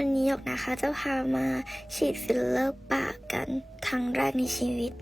วันนี้หยกนะคะจะพามาฉีดฟิลเลอร์ปากกันครั้งแรกในชีวิต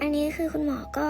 อันนี้คือคุณหมอก็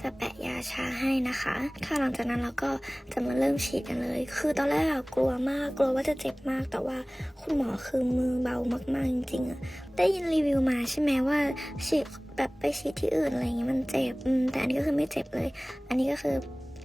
จะแปะยาชาให้นะคะ ค่ะหลังจากนั้นเราก็จะมาเริ่มฉีดกันเลย คือตอนแรกกลัวมากกลัวว่าจะเจ็บมาก แต่ว่าคุณหมอคือมือเบามากๆจริงๆอะได้ยินรีวิวมาใช่ไหมว่าฉีดแบบไปฉีดที่อื่นอะไรเงี้ยมันเจ็บอืมแต่อันนี้ก็คือไม่เจ็บเลย อันนี้ก็คือ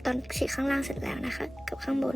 ตอนฉีดข้างล่างเสร็จแล้วนะคะ กับข้างบน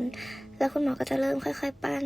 แล้วคุณหมอก็จะเริ่มค่อย ๆ ปั้น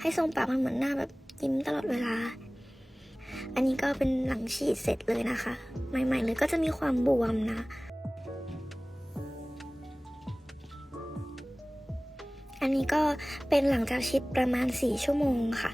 ให้ทรงปากมันเหมือนหน้าแบบยิ้มตลอดเวลา อันนี้ก็เป็นหลังฉีดเสร็จเลยนะคะ ใหม่ ๆ เลยก็จะมีความบวมนะ อันนี้ก็เป็นหลังจากฉีดประมาณ 4 ชั่วโมงค่ะ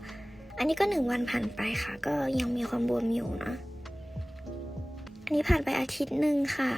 อันนี้ก็หนึ่งวันผ่านไปค่ะ ก็ยังมีความบวมอยู่นะ อันนี้ผ่านไปอาทิตย์หนึ่งค่ะ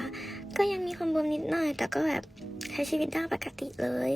ก็ยังมีความบวมนิดหน่อย แต่ก็แบบใช้ชีวิตได้ปกติเลย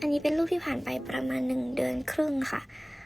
อันนี้เป็นรูปที่ผ่านไปประมาณหนึ่งเดือนครึ่งค่ะ